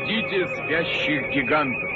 Разбудите спящих гигантов.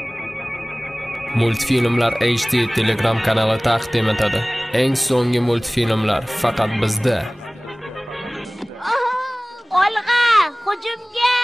Multfilmlar HD Telegram kanali taqdim etadi. Eng so'nggi multfilmlar faqat bizda. Olg'a, hujumga!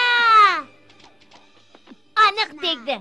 Aniq tegdi.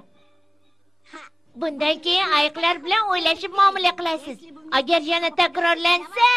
Bundan keyin ayiqlar bilan o'ylashib muomala qilasiz. Agar yana takrorlansa,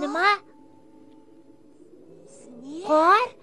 nima? Qor?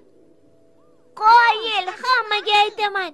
Hammaga aytaman.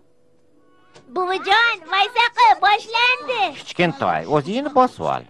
Buvijon, Vaysaqi boshlandi. kichkintoy o'zingni bosib ol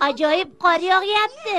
Ajoyib qor yog'yapti.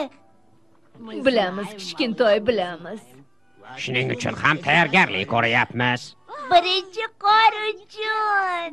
Bilamiz, kichkintoy bilamiz. Shuning uchun ham tayyorgarlik ko'ryapmiz. Birinchi qor uchun.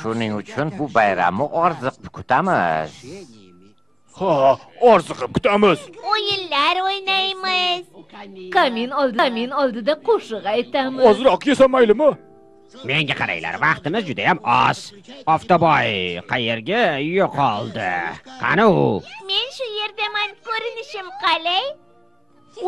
shuning uchun bu bayramni orziqib kutamiz Ha, orziqib kutamiz. O'yinlar o'ynaymiz. Kamin oldi, kamin oldida qo'shiq aytamiz. Ozroq yesam maylimi? Menga qaranglar, vaqtimiz juda ham oz. Oftoboy qayerga yo'qoldi? Qani u? Men shu yerdaman, ko'rinishim qalay?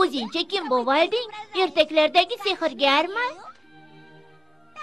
O'zingcha kim bo'lding? Ertaklardagi sehrgarmi?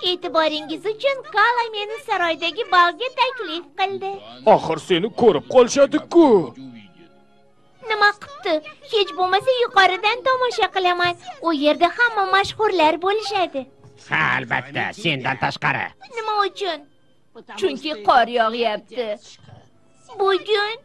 E'tiboringiz uchun Kala meni saroydagi balga taklif qildi. Axir seni ko'rib qolishadi-ku. Nima qipti? Hech bo'lmasa yuqoridan tomosha qilaman. U yerda hamma mashhurlar bo'lishadi. Ha, albatta, sendan tashqari. Nima uchun? Chunki qor yog'yapti. Bugun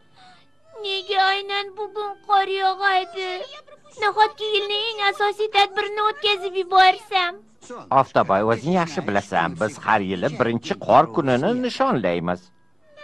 nega aynan bugun qor yog'adi? Nahotki yilning eng asosiy tadbirini o'tkazib yuborsam? Oftoboy o'zing yaxshi bilasan. Biz har yili birinchi qor kunini nishonlaymiz.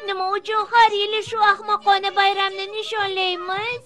Nima uchun har yili shu ahmoqona bayramni nishonlaymiz?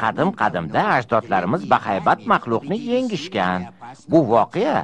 qadim qadimda ajdodlarimiz bahaybat maxluqni yengishgan. Bu voqea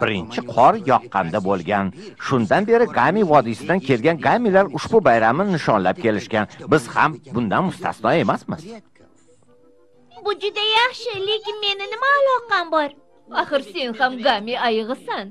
birinchi qor yoqqanda bo'lgan. Shundan beri gami vodiysidan kelgan gamilar ushbu bayramni nishonlab kelishgan. Biz ham bundan mustasno emasmiz Bu juda yaxshi, lekin meni nima aloqam bor? Axir sen ham gami ayig'isan.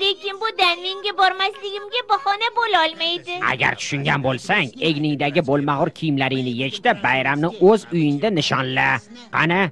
Lekin bu Danvinga bormasligimga bahona bo'la olmaydi. Agar tushungan bo'lsang, egningdagi bo'lmag'ur kiyimlaringni yechda bayramni o'z uyingda nishonla. Qani?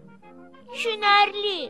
Tushunarli.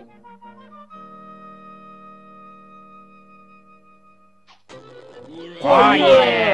Qoyil.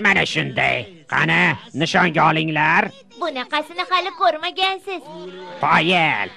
Mana shunday. Qani, nishonga olinglar. Bunaqasini hali ko'rmagansiz. Qoyil.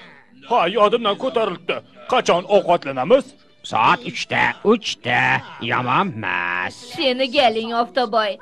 Ha, yodimdan ko'tarildi. Qachon ovqatlanamiz? Soat 3da, 3da. Yomonmas. Seni galing Oftoboy.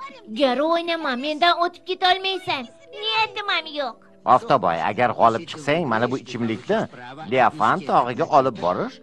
Gari o'ynama, mendan o'tib keta olmaysan. Niyatim ham yo'q. oftoboy agar g'olib chiqsang mana bu ichimlikni leofan tog'iga olib borish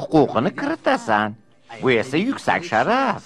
huquqini kiritasan bu esa yuksak sharaf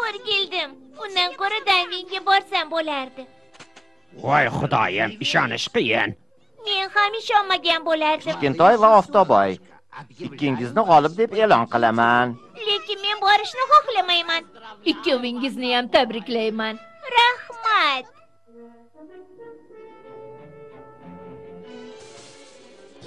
O'rgildim. Undan ko'ra Danvinga borsam bo'lardi. Voy xudoyim, ishonish qiyin. Men ham ishonmagan bo'lardim. kichkintoy va oftoboy ikkingizni g'olib deb e'lon qilaman Lekin men borishni xohlamayman. Ikkovingizni ham tabriklayman. Rahmat.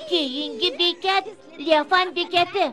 Keyingi bekat Leofan bekati.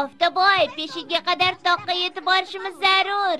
Oftoboy, peshiga qadar toqqa yetib borishimiz zarur.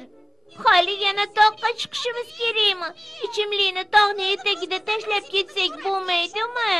Hali yana toqqa chiqishimiz kerakmi? Ichimlikni tog'ning etagida tashlab ketsak bo'lmaydimi?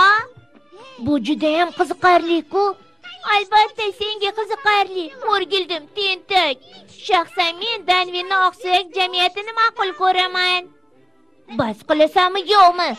A? Bu juda ham qiziqarli-ku. Albatta senga qiziqarli. O'rgildim, tentak. Shaxsan men Danvinni oqsuyak jamiyatini ma'qul ko'raman. Bas qilasanmi yo'qmi?